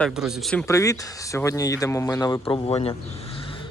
Так, друзі, всім привіт! Сьогодні їдемо ми на випробування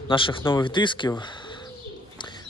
наших нових дисків.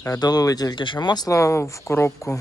Е, Долили тільки ще масло в коробку.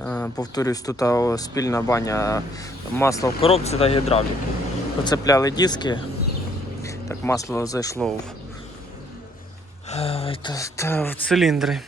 Е, Повторюсь, тут спільна баня масло в коробці та гідравліки. Поцепляли диски. Так масло зайшло в, е, в циліндри.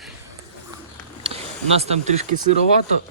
У нас там трішки сировато.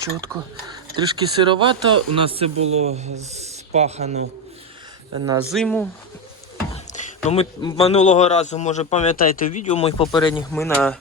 Чітко. Трішки сировато. У нас це було спахано на зиму. Ну, ми минулого разу, може, пам'ятаєте відео моїх попередніх, ми на,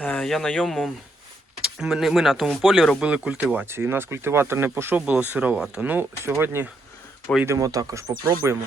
е, я на йому, ми, ми на тому полі робили культивацію. У нас культиватор не пішов, було сировато. Ну, сьогодні поїдемо також, попробуємо.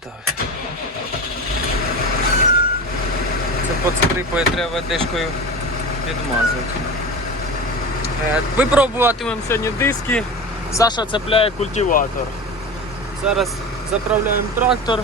Так. Це подскрипує, треба ведешкою підмазати. Е, Випробуватимемо сьогодні диски. Саша цепляє культиватор. Зараз заправляємо трактор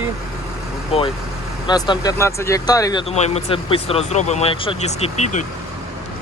і в бой. У нас там 15 гектарів, я думаю, ми це швидко зробимо. Якщо диски підуть,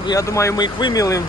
я думаю, ми їх вимілимо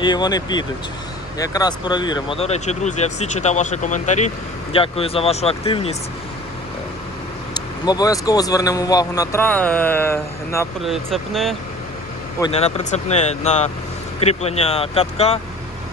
і вони підуть. Якраз перевіримо. До речі, друзі, я всі читав ваші коментарі. Дякую за вашу активність. Ми обов'язково звернемо увагу на, тра... е, на прицепне. Ой, не на прицепне, на кріплення катка.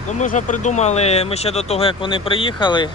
Ну, ми вже придумали, ми ще до того, як вони приїхали.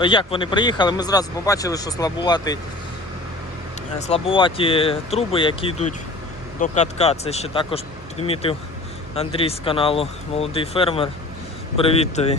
е, Як вони приїхали, ми зразу побачили, що слабувати, е, слабуваті труби, які йдуть до катка. Це ще також підмітив Андрій з каналу Молодий фермер. Привіт тобі.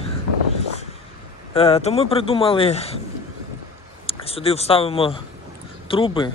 Е, То ми придумали, сюди вставимо труби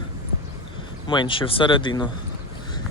менші всередину.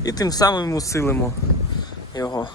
І тим самим усилимо його.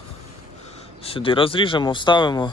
Сюди розріжемо, вставимо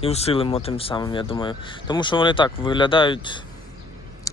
і усилимо тим самим, я думаю. Тому що вони так виглядають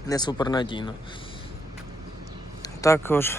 не супернадійно. Також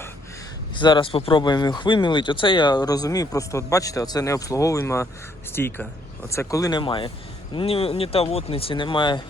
зараз спробуємо їх вимілити. Оце я розумію, просто от бачите, оце не обслуговуємо стійка. Оце коли немає. Ні, ні тавотниці немає,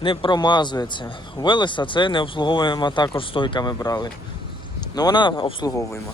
не промазується. Велеса це не обслуговуємо також стойками брали. Ну вона обслуговуємо.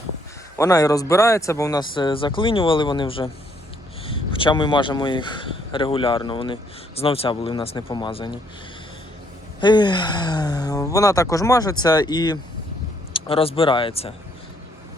Вона і розбирається, бо в нас е, заклинювали вони вже. Хоча ми мажемо їх регулярно, вони знавця були в нас не помазані. І, вона також мажеться і розбирається.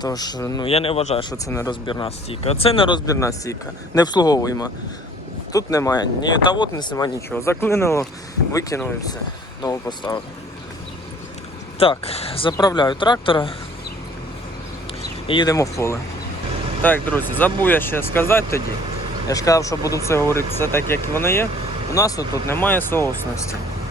Тож, ну, я не вважаю, що це не розбірна стійка. Це не розбірна стійка, не обслуговуємо. Тут немає ні тавотниць, немає нічого. Заклинило, викинув і все. Нову поставив. Так, заправляю трактора і їдемо в поле. Так, друзі, забув я ще сказати тоді. Я ж казав, що буду все говорити все так, як воно є. У нас тут немає соосності.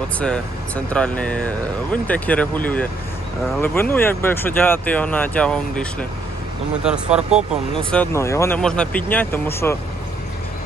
Оце центральний е, винт, який регулює е, глибину, якби якщо тягати його на тяговому дишлі. Ну, ми зараз фаркопом, ну все одно його не можна підняти, тому що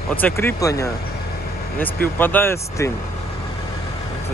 оце кріплення не співпадає з тим.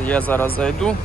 Я зараз зайду.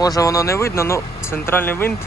Може воно не видно, ну центральний винт.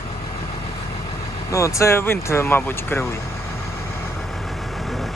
Ну це винт, мабуть, кривий.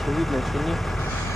Чи видно, чи ні.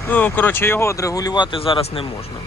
Ну, коротше, його відрегулювати зараз не можна.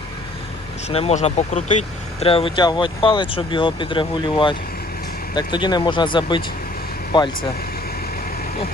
Що не можна покрутити, треба витягувати палець, щоб його підрегулювати. Так тоді не можна забити пальця. Ну,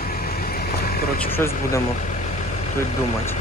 коротше, щось будемо придумати.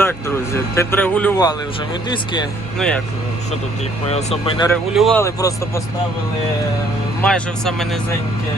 Так, друзі, підрегулювали вже ми диски. Ну як, що тут їх ми особо й не регулювали, просто поставили е, майже в саме низеньке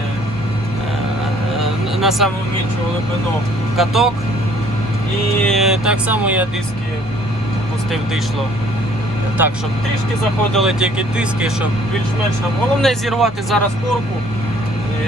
е, на саму меншу глибину каток. І так само я диски пустив дишло. Так, щоб трішки заходили тільки диски, щоб більш-менш. Головне зірвати зараз корку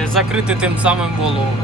і закрити тим самим вологу.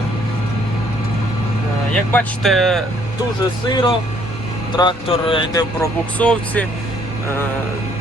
Е, Як бачите, дуже сиро. Трактор йде в пробуксовці,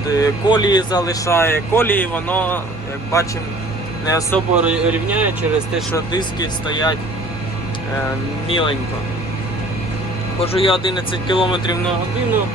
е, колії залишає. Колії воно, як бачимо, не особо рівняє через те, що диски стоять е, міленько. Ходжу я 11 км на годину,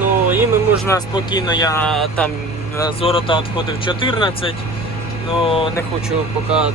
ну їм можна спокійно, я там з ворота відходив 14, ну не хочу поки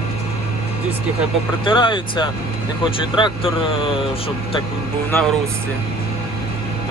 диски хай попритираються, не хочу і трактор, е, щоб так був на грузці.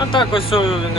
А так ось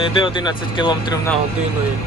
йде 11 км на годину і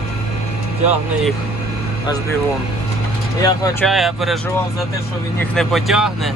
тягне їх аж бігом. Я хоча я переживав за те, що він їх не потягне.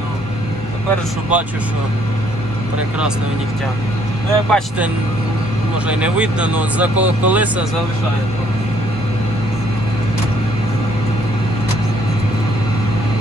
Ну, тепер що бачу, що прекрасно він їх тягне. Ну, як бачите, може і не видно, але за колеса залишає.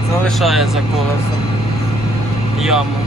Залишає за колесом яму.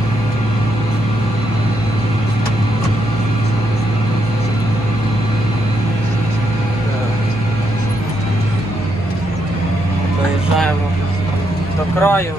краю.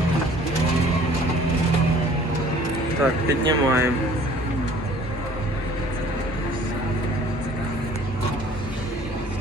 Так, піднімаємо.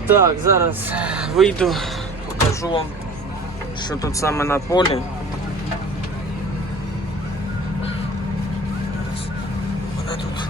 Так, зараз вийду, покажу вам, що тут саме на полі. Зараз. У мене тут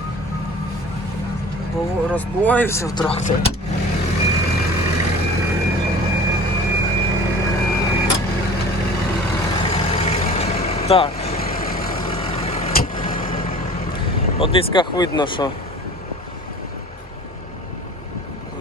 бо- розбивається в трактор. Так. По дисках видно, що.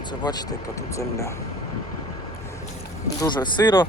Оце бачите, яка тут земля. Дуже сиро.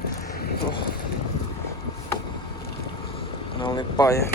Налипає.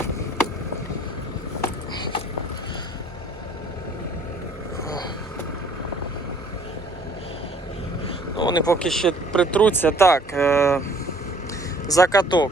Ну, вони поки ще притруться. Так, е- закаток.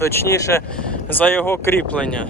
Точніше, за його кріплення.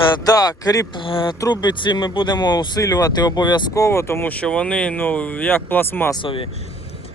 Е, Так, кріп е, трубиці ми будемо усилювати обов'язково, тому що вони ну, як пластмасові.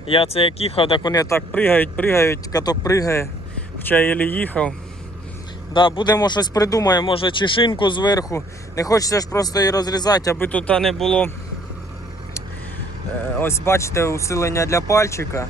Я це як їхав, так вони так пригають, пригають, каток пригає, хоча я єлі їхав. Да, будемо щось придумаємо, може чи шинку зверху. Не хочеться ж просто її розрізати, аби тут не було. е, Ось бачите, усилення для пальчика.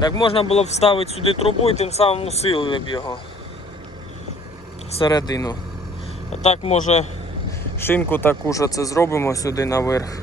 Так можна було б вставити сюди трубу і тим самим усилили б його всередину. А так може шинку таку ж це зробимо сюди наверх.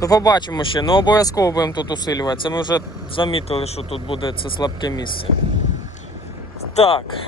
Ну побачимо ще, ну обов'язково будемо тут усилювати. Це ми вже замітили, що тут буде це слабке місце. Так.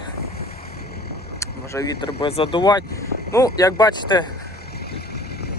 Може вітер буде задувати. Ну, як бачите,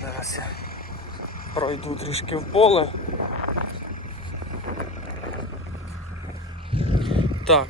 зараз я пройду трішки в поле. Так,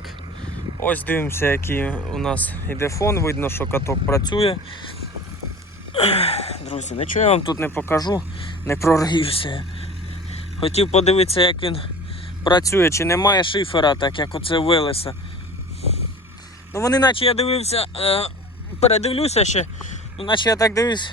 ось дивимося, який у нас іде фон, видно, що каток працює. Друзі, нічого я вам тут не покажу, не прорився. Хотів подивитися, як він працює, чи немає шифера, так як оце Велеса. Ну вони наче я дивився, е, передивлюся ще, ну наче я так дивлюсь,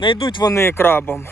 не йдуть вони крабом.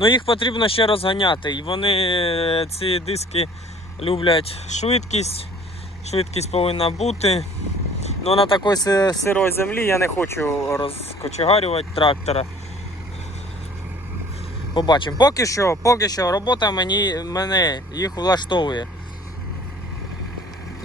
Ну їх потрібно ще розганяти. І вони е, ці диски люблять швидкість. Швидкість повинна бути. Ну на такій си- сирій землі я не хочу розкочегарювати трактора. Побачимо. Поки що, поки що робота мені, мене їх влаштовує.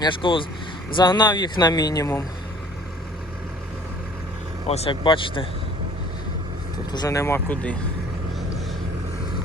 Я ж кажу, загнав їх на мінімум. Ось як бачите, тут уже нема куди.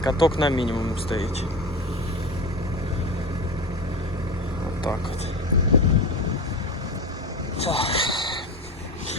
Каток на мінімум стоїть. Отак от.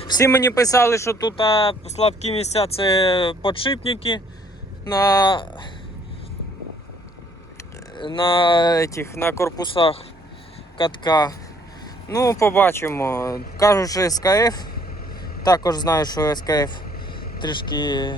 Всі мені писали, що тут а, слабкі місця це подшипники на, на, этих, на корпусах катка. Ну, побачимо. Кажуть, що СКФ. Також знаю, що СКФ трішки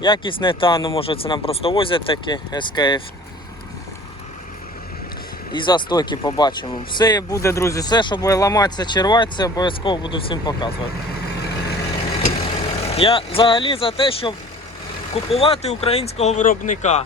якість не та, ну може це нам просто возять такі СКФ. І застойки побачимо. Все буде, друзі, все, що буде ламатися чи рватися, обов'язково буду всім показувати. Я взагалі за те, щоб купувати українського виробника.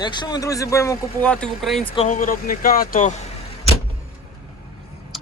Якщо ми, друзі, будемо купувати українського виробника, то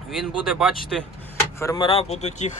він буде бачити, фермера будуть їх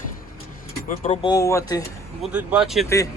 випробовувати, будуть бачити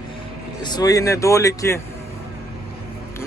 свої недоліки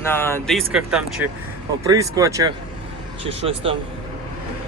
на дисках там чи оприскувачах, чи щось там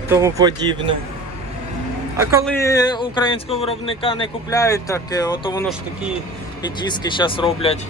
тому подібне. А коли українського виробника не купляють, так е, ото воно ж такі диски зараз роблять.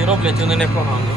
І роблять вони непогано.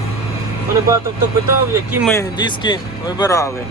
Мене багато хто питав, які ми диски вибирали.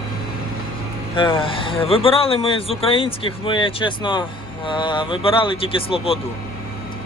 Е, Вибирали ми з українських, ми чесно е, вибирали тільки Слободу.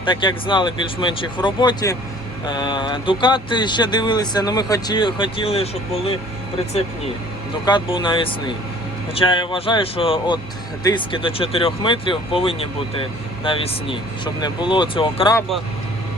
Так як знали більш-менш їх в роботі. Е, Дукат ще дивилися, але ми хоті- хотіли, щоб були прицепні. Дукат був навісний. Хоча я вважаю, що от диски до 4 метрів повинні бути навісні, щоб не було цього краба.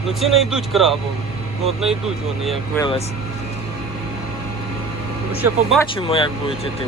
Ну ці не йдуть крабом. Ну от не йдуть вони як вилез. Ну ще побачимо, як будуть іти.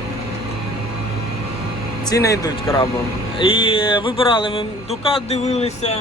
Ці не йдуть крабом. І вибирали ми дукат, дивилися.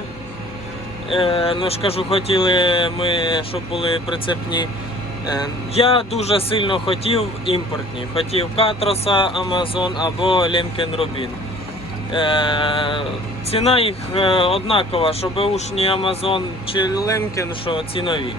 Е, ну ж кажу, хотіли ми, щоб були прицепні. Е, я дуже сильно хотів імпортні. Хотів Катроса, Amazon або Lemken Rubin. Е, ціна їх однакова, що беушні Amazon чи Lemken, що цінові.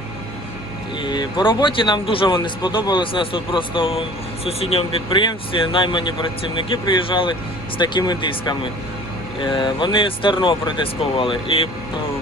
І по роботі нам дуже вони сподобались. У нас тут просто в сусідньому підприємстві наймані працівники приїжджали з такими дисками. Е, Вони з терно придисковували. І е,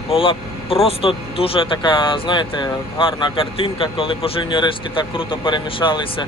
була просто дуже така, знаєте, гарна картинка, коли поживні рештки так круто перемішалися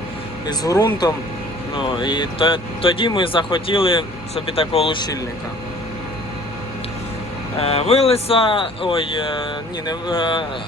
із ґрунтом. Ну, і то- тоді ми захотіли собі такого лущильника. Е, Вилиса, ой, ні, не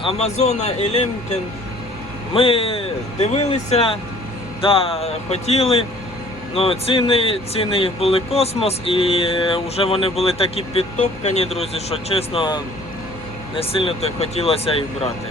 Амазона і Лемкен. Ми дивилися, да, хотіли. Ну, ціни, ціни їх були космос, і вже вони були такі підтопкані, друзі, що чесно, не сильно то хотілося їх брати.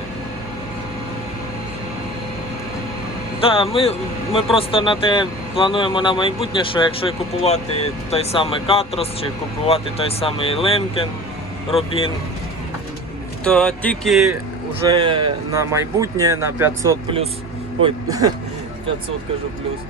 Да, ми, ми просто на те плануємо на майбутнє, що якщо купувати той самий Катрос чи купувати той самий Лемкен, Робін, то тільки вже на майбутнє на 500 плюс. Ой, 500 кажу плюс.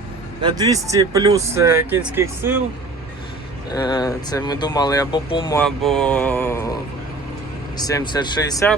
На 200 плюс е, кінських сил. Е, Це ми думали або Пуму, або 70-60.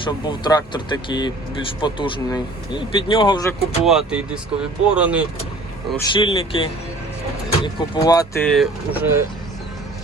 Щоб був трактор такий більш потужний. І під нього вже купувати і дискові борони, щільники, і купувати вже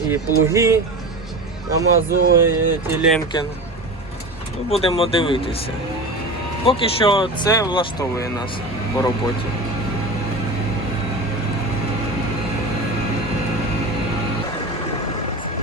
і плуги Амазо, і. Ну, будемо дивитися. Поки що це влаштовує нас по роботі.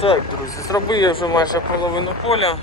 Так, друзі, зробив я вже майже половину поля.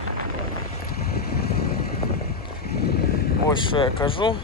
Ось що я кажу.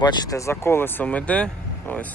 Бачите, за колесом іде. Ось.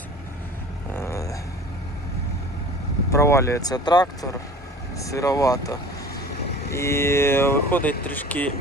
Е, Провалюється трактор, сировато. І виходить трішки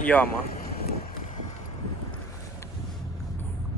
яма.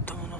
Там воно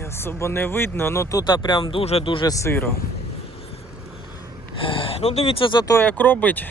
і особо не видно, але тут прям дуже-дуже сиро. Ну дивіться за те, як робить.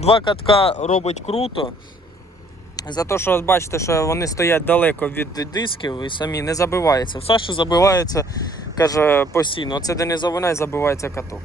Два катка робить круто. За те, що бачите, що вони стоять далеко від дисків і самі не забиваються. В Саші забивається, каже, постійно. Оце де не завинай, забивається каток.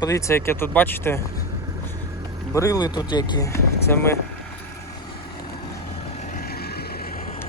Подивіться, яке тут, бачите, брили тут які. Це ми.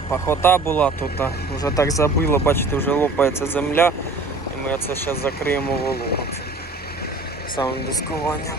Пахота була тут, вже так забило, бачите, вже лопається земля. І ми це зараз закриємо вологу. Самим дискуванням.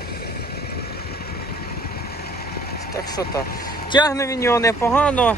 Так що так. Тягне він його непогано.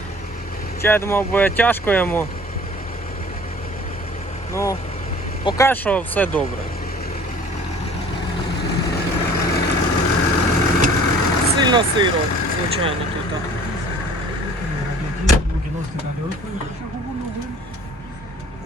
Я думав, буде тяжко йому. Ну, поки що все добре. Сильно сиро, звичайно, тут. а.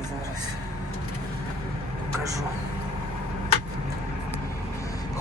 Зараз покажу.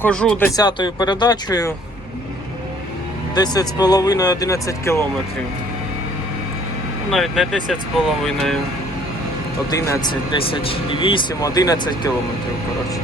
Хожу десятою передачею. 10,5-11 кілометрів. Ну, Навіть не 10,5, 11, 10, 8, 11 кілометрів, коротше.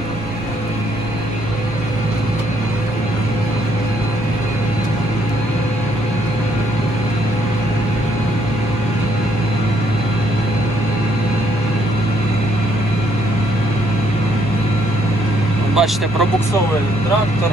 Бачите, пробуксовує трактор.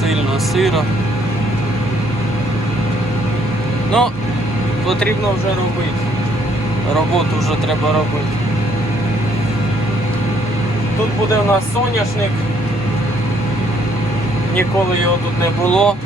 Сильно сиро. Ну, потрібно вже робити. Роботу вже треба робити. Тут буде у нас соняшник. Ніколи його тут не було.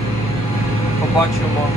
Побачимо,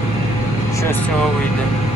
що з цього вийде.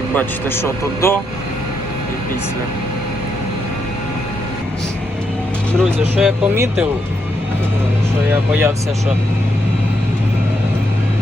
Як бачите, що тут до і після. Друзі, що я помітив, що я боявся, що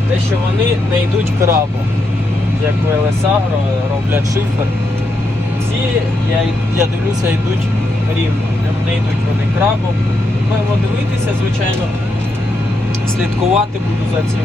те, що вони не йдуть крабом. Як в Елесагро роблять шифер. Ці, я, я дивлюся, йдуть рівно. Не- Не йдуть вони крабом. Будемо дивитися, звичайно, слідкувати буду за цим.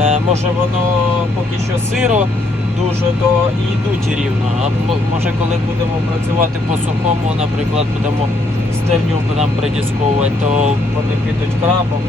Е, може воно поки що сиро дуже, то і йдуть рівно. А може коли будемо працювати по сухому, наприклад, будемо стерню будемо придісковувати, то вони підуть крабом.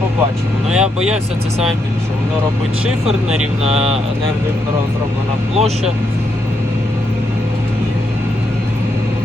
Побачимо. Ну я боявся це саме більше. Воно робить шифер, нерівна, нерівно розроблена площа.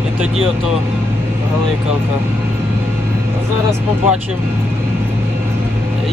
І тоді ото галикалка. А зараз побачимо.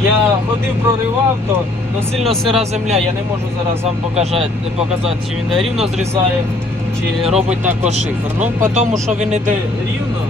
Я ходив, проривав, то ну, сильно сира земля. Я не можу зараз вам показати, показати чи він рівно зрізає, чи робить також шифер. Ну, по тому, що він іде рівно,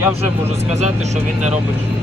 я вже можу сказати, що він не робить шифер.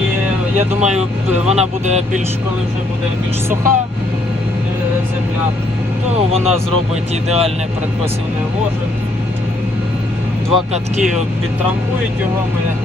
І я думаю, вона буде більш, коли вже буде більш суха е, земля, то вона зробить ідеальне предпосівне ложе. Два катки підтрамбують його, ми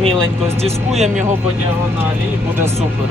міленько здіскуємо його по діагоналі і буде супер.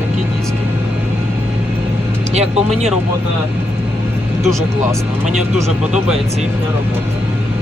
Такі диски. Як по мені робота дуже класна. Мені дуже подобається їхня робота.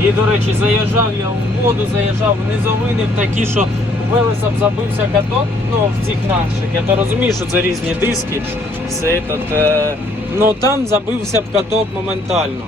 І, до речі, заїжджав я у воду, заїжджав в низовини в такі, що у забився каток, ну в цих наших. Я то розумію, що це різні диски. Все этот, е, ну там забився б каток моментально.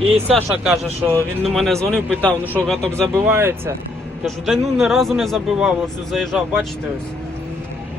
І Саша каже, що він до мене дзвонив, питав, ну що каток забивається. Кажу, да ну ні разу не забивав, ось заїжджав, бачите ось.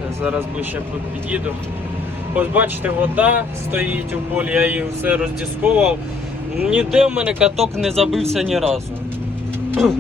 Я зараз ближче під'їду. Ось бачите, вода стоїть у полі, я її все роздісковував. Ніде в мене каток не забився ні разу.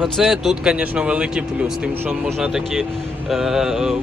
Оце тут, звісно, великий плюс, тим, що можна такі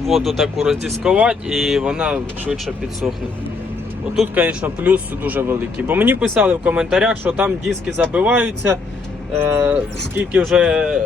воду таку роздіскувати і вона швидше підсохне. Отут, звісно, плюс дуже великий. Бо мені писали в коментарях, що там диски забиваються. Е, скільки вже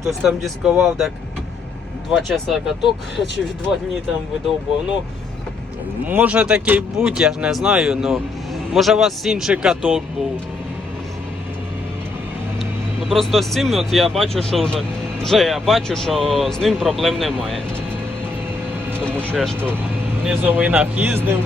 хтось там дискував, так два часа каток чи два дні там видовбував. Ну, може такий бути, я ж не знаю, ну може у вас інший каток був. Ну просто з цим от я бачу, що вже, вже я бачу, що з ним проблем немає. Тому що я ж тут в низовинах їздив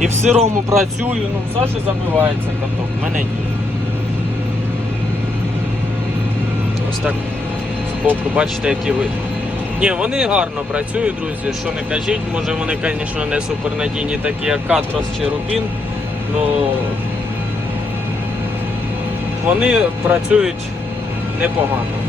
і в сирому працюю, ну Саші забивається каток, в мене ні. Ось так збоку бачите, які вид. Ні, вони гарно працюють, друзі, що не кажіть, може вони, звісно, не супернадійні, такі як Катрос чи Рубін, але вони працюють непогано.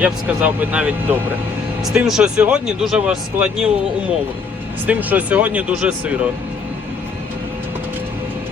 Я б сказав би навіть добре. З тим, що сьогодні дуже складні умови. З тим, що сьогодні дуже сиро.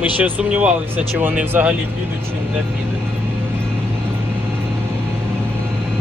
Ми ще сумнівалися, чи вони взагалі підуть, чи не підуть.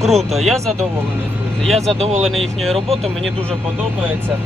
Круто, я задоволений. Я задоволений їхньою роботою, мені дуже подобається.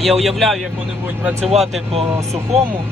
Я уявляю, як вони будуть працювати по сухому.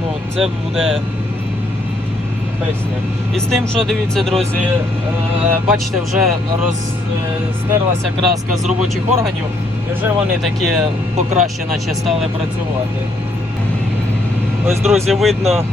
Ну, це буде песня. І з тим, що дивіться, друзі, е, бачите, вже розстерлася краска з робочих органів, і вже вони такі покраще наче стали працювати. Ось, друзі, видно,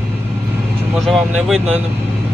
чи може вам не видно,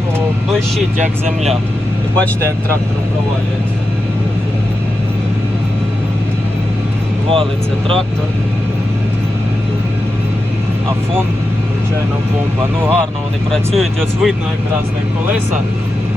ну, блищить як земля. І бачите, як трактор провалюється. Валиться трактор. А фон, звичайно, бомба. Ну гарно вони працюють. Ось видно якраз на колеса.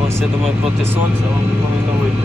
Ось я думаю, проти сонця вам повинно видно.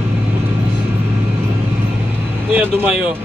Ну я думаю,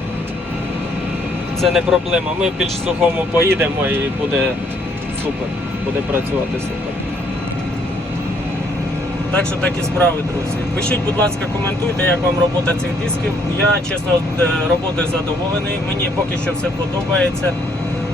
це не проблема. Ми більш сухому поїдемо і буде супер. Буде працювати супер. Так що такі справи, друзі. Пишіть, будь ласка, коментуйте, як вам робота цих дисків. Я чесно е, роботою задоволений. Мені поки що все подобається.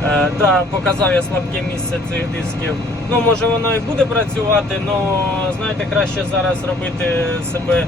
Е, да, показав я слабке місце цих дисків. Ну, може воно і буде працювати, але знаєте, краще зараз робити себе,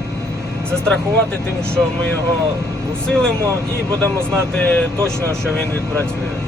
застрахувати тим, що ми його усилимо і будемо знати точно, що він відпрацює.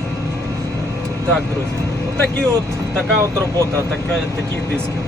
Так, друзі. От такі от, така от робота така, таких дисків.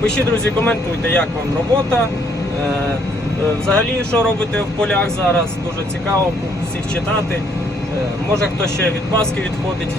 Пишіть, друзі, коментуйте, як вам робота. Е, е, Взагалі, що робите в полях зараз, дуже цікаво всіх читати. Е, Може хто ще від Паски відходить,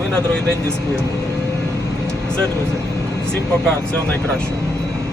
ми на другий день дискуємо. Все, друзі. Всім пока, всього найкращого.